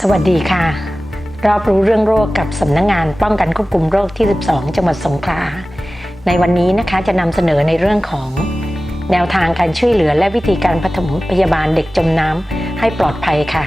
สวัสดีค่ะ รอบรู้เรื่องโรคกับสำนักงงานป้องกันควบคุมโรคที่ 12 จังหวัดสงขลา ในวันนี้นะคะจะนำเสนอในเรื่องของ แนวทางการช่วยเหลือและวิธีการปฐมพยาบาลเด็กจมน้ำให้ปลอดภัยค่ะ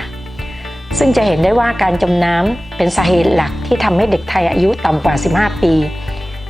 ซึ่งจะเห็นได้ว่าการจมน้ำเป็นสาเหตุหลักที่ทำให้เด็กไทยอายุต่ำกว่า 15 ปี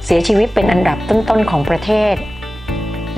เสียชีวิตเป็นอันดับต้นๆของประเทศ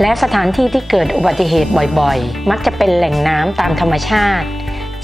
และสถานที่ที่เกิดอุบัติเหตุบ่อยๆ มักจะเป็นแหล่งน้ำตามธรรมชาติ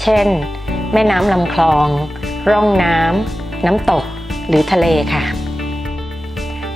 เช่น แม่น้ำลำคลอง ร่องน้ำน้ำตกหรือทะเลค่ะ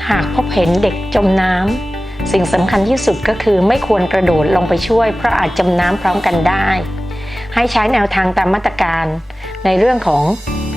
หากพบเห็นเด็กจมน้ำสิ่งสำคัญที่สุดก็คือไม่ควรกระโดดลงไปช่วย เพราะอาจจมน้ำพร้อมกันได้ ให้ใช้แนวทางตามมาตรการ ในเรื่องของ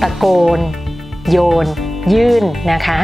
ตะโกน โยน ยื่นนะคะ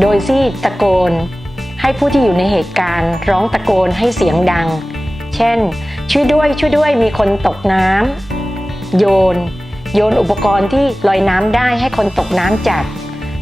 โดยที่ตะโกนให้ผู้ที่อยู่ในเหตุการณ์ร้องตะโกนให้เสียงดัง เช่น ช่วยด้วยช่วยด้วยมีคนตกน้ำ โยน โยนอุปกรณ์ที่ลอยน้ำได้ให้คนตกน้ำจับ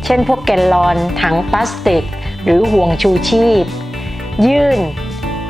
เช่นพวกแกลลอน ถังพลาสติก หรือห่วงชูชีพ ยื่น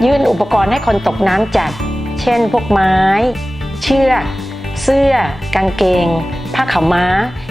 ยื่นอุปกรณ์ให้คนตกน้ำจับเช่นพวกไม้ เชือก เสื้อ กางเกง ผ้าขาวม้า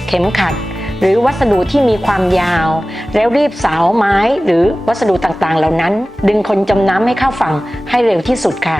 เข็มขัด หรือวัสดุที่มีความยาว แล้วรีบสาวไม้หรือวัสดุต่างๆ เหล่านั้น ดึงคนจมน้ำให้เข้าฝั่งให้เร็วที่สุดค่ะ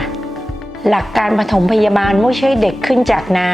หลักการปฐมพยาบาลเมื่อช่วยเด็กขึ้นจากน้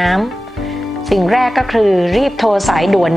ำสิ่งแรกก็คือรีบโทรสายด่วน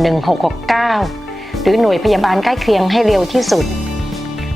1669 หรือหน่วยพยาบาลใกล้เคียงให้เร็วที่สุด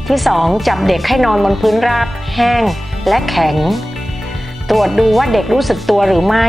ที่ 2 จับเด็กให้นอนบนพื้นราบ แห้งและแข็ง ตรวจดูว่าเด็กรู้สึกตัวหรือไม่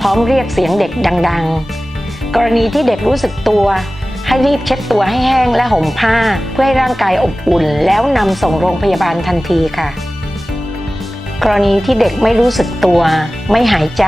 พร้อมเรียกเสียงเด็กดัง ๆ กรณีที่เด็กรู้สึกตัวให้รีบเช็ดตัวให้แห้งและห่มผ้า เพื่อให้ร่างกายอบอุ่น แล้วนำส่งโรงพยาบาลทันทีค่ะ กรณีที่เด็กไม่รู้สึกตัว ไม่หายใจ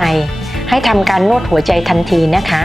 ให้ทำการนวดหัวใจทันทีนะคะ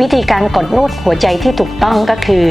วิธีการกดนวดหัวใจที่ถูกต้องก็คือ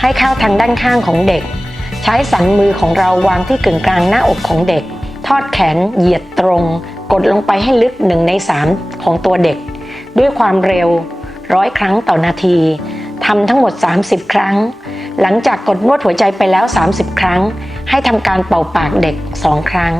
ให้เข้าทางด้านข้างของเด็ก ใช้สันมือของเราวางที่กึ่งกลางหน้าอกของเด็ก ทอดแขนเหยียดตรง กดลงไปให้ลึกหนึ่งในสามของตัวเด็ก ด้วยความเร็วร้อยครั้งต่อนาทีทำทั้งหมด 30 ครั้ง หลังจากกดนวดหัวใจไปแล้ว 30 ครั้ง ให้ทำการเป่าปากเด็ก 2 ครั้ง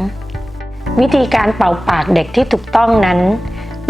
วิธีการเป่าปากเด็กที่ถูกต้องนั้น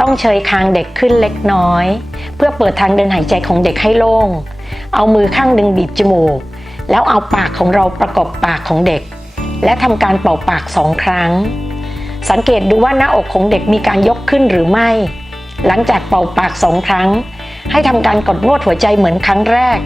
ต้องเชยคางเด็กขึ้นเล็กน้อย เพื่อเปิดทางเดินหายใจของเด็กให้โล่ง เอามือข้างดึงบีบจมูก แล้วเอาปากของเราประกบปากของเด็ก และทำการเป่าปากสองครั้ง สังเกตดูว่าหน้าอกของเด็กมีการยกขึ้นหรือไม่ หลังจากเป่าปากสองครั้ง ให้ทำการกดนวดหัวใจเหมือนครั้งแรก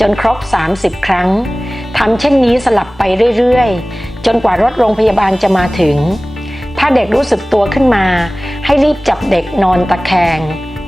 จนครบ 30 ครั้งทำเช่นนี้สลับไปเรื่อยๆ จนกว่ารถโรงพยาบาลจะมาถึง ถ้าเด็กรู้สึกตัวขึ้นมา ให้รีบจับเด็กนอนตะแคง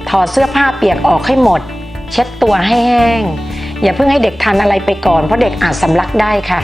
ถอดเสื้อผ้าเปียกออกให้หมด เช็ดตัวให้แห้ง อย่าเพิ่งให้เด็กทานอะไรไปก่อนเพราะเด็กอาจสำลักได้ค่ะ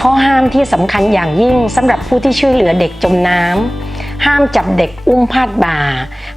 ข้อห้ามที่สำคัญอย่างยิ่งสำหรับผู้ที่ช่วยเหลือเด็กจมน้ำห้ามจับเด็กอุ้มพาดบ่า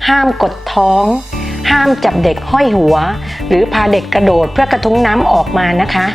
ห้ามกดท้อง ห้ามจับเด็กห้อยหัว หรือพาเด็กกระโดดเพื่อกระทุ้งน้ำออกมานะคะ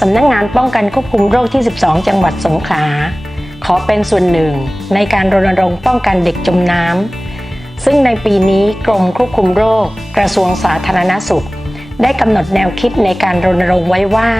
สำนักงงานป้องกันควบคุมโรคที่ 12 จังหวัดสงขลา ขอเป็นส่วนหนึ่งในการรณรงค์ป้องกันเด็กจมน้ำซึ่งในปีนี้กรมควบคุมโรค กระทรวงสาธารณสุข ได้กำหนดแนวคิดในการรณรงค์ไว้ว่า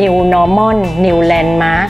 New Normal New Landmark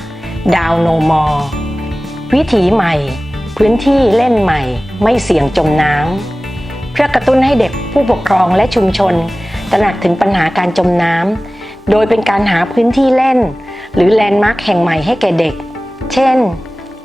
Down No More วิถีใหม่ พื้นที่เล่นใหม่ ไม่เสี่ยงจมน้ำเพื่อกระตุ้นให้เด็กผู้ปกครองและชุมชน ตระหนักถึงปัญหาการจมน้ำโดยเป็นการหาพื้นที่เล่น หรือแลนด์มาร์คแห่งใหม่ให้แก่เด็ก เช่น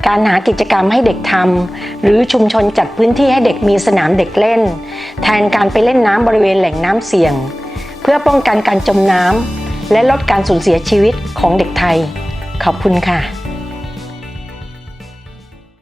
การหากิจกรรมให้เด็กทำหรือชุมชนจัดพื้นที่ให้เด็กมีสนามเด็กเล่น แทนการไปเล่นน้ำบริเวณแหล่งน้ำเสี่ยง เพื่อป้องกันการจมน้ำและลดการสูญเสียชีวิตของเด็กไทย ขอบคุณค่ะ